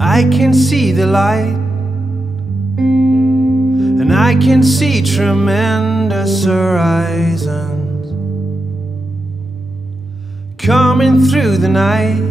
I can see the light, and I can see tremendous horizons coming through the night.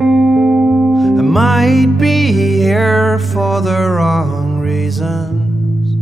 I might be here for the wrong reasons.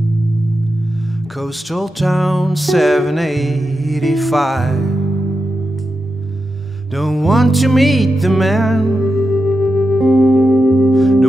Coastal town 785. Don't want to meet the man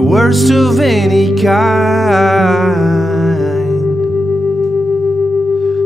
worst of any kind.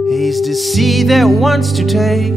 He's the sea that wants to take,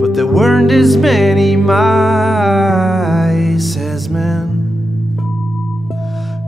but there weren't as many mice as men.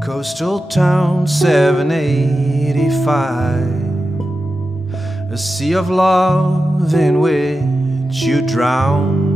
Coastal town 785, a sea of love in which you drown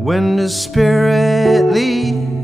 when the spirit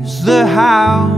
leaves the house.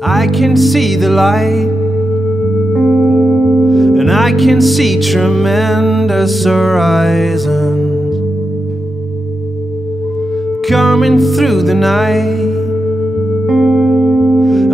I can see the light and I can see tremendous horizons coming through the night.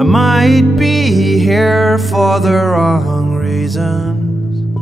I might be here for the wrong reasons.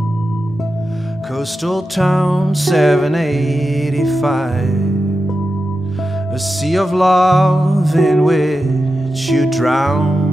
Coastal town 785, a sea of love in which you drown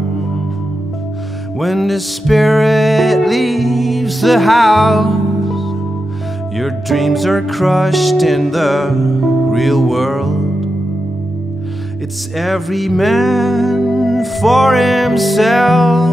when the spirit leaves the house. Your dreams are crushed in the real world. It's every man for himself.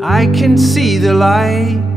I can see the light,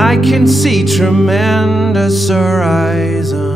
I can see tremendous horizons